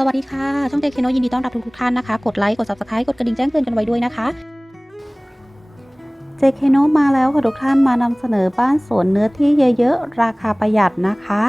สวัสดีค่ะ ช่องเจคเคโนยินดีต้อนรับทุกๆท่านนะคะ กดไลค์ กด subscribe กดกระดิ่งแจ้งเตือนกันไว้ด้วยนะคะ เจคเคโนมาแล้วค่ะทุกท่านมานำเสนอบ้านสวนเนื้อที่เยอะๆ ราคาประหยัดนะคะ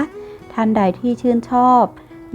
ท่านใดที่ชื่นชอบ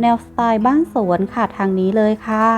แนวสไตล์บ้านสวนค่ะทางนี้เลยค่ะ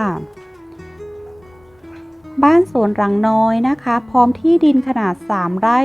บ้านสวนรังน้อยนะคะ พร้อมที่ดินขนาด 3 ไร่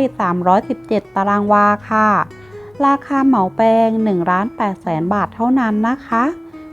317 ตารางวาค่ะ ราคาเหมาแปลง1ล้าน8แสนบาทเท่านั้นนะคะ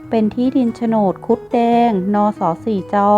เป็นที่ดินโฉนดคุดแดง นสสี่จอ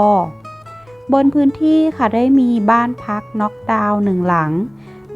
บนพื้นที่ค่ะได้มีบ้านพักน็อกดาวน์หนึ่งหลัง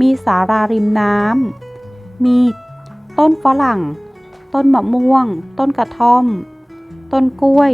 มีสาราริมน้ำ มีต้นฝรั่ง ต้นมะม่วง ต้นกระท่อม ต้นกล้วย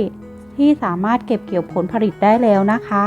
ที่สามารถเก็บเกี่ยวผลผลิตได้แล้วนะคะ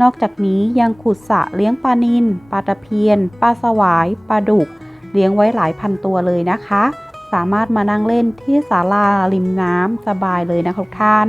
นอกจากนี้ยังขุดสระเลี้ยงปลานิลปลาตะเพียน ปลาสวาย ปลาดุก เลี้ยงไว้หลายพันตัวเลยนะคะามารถมานั่งเล่นที่ศาลาริมน้ำสบายเลยนะคะทุกท่าน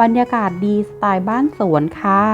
บรรยากาศดีสไตล์บ้านสวนค่ะ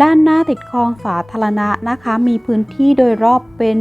ด้านหน้าติดคลองสาธารณะนะคะ มีพื้นที่โดยรอบเป็น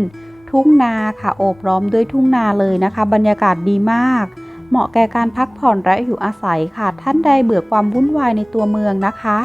ทุ่งนาค่ะโอบล้อมด้วยทุ่งนาเลยนะคะ บรรยากาศดีมาก เหมาะแก่การพักผ่อนและอยู่อาศัยค่ะ ท่านใดเบื่อความวุ่นวายในตัวเมืองนะคะ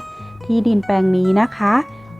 ที่ดินแปลงนี้นะคะ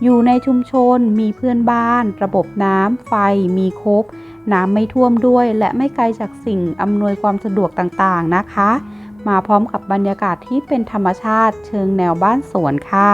อยู่ในชุมชนมีเพื่อนบ้าน ระบบน้ำไฟมีครบ น้ำไม่ท่วมด้วย และไม่ไกลจากสิ่งอำนวยความสะดวกต่างๆนะคะ มาพร้อมกับบรรยากาศที่เป็นธรรมชาติเชิงแนวบ้านสวนค่ะ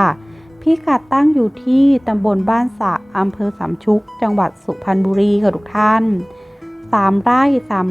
พิกัดตั้งอยู่ที่ตำบลบ้านสะอำเภอสามชุก จังหวัดสุพรรณบุรีค่ะทุกท่าน 3 ไร่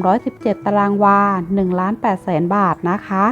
317 ตารางวา1ล้าน8แสนบาทนะคะ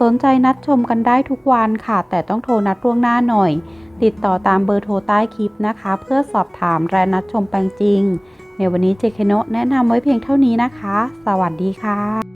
สนใจนัดชมกันได้ทุกวันค่ะ แต่ต้องโทรนัดล่วงหน้าหน่อย ติดต่อตามเบอร์โทรใต้คลิปนะคะ เพื่อสอบถามและนัดชมแปลงจริง ในวันนี้เจเคโนแนะนำไว้เพียงเท่านี้นะคะ สวัสดีค่ะ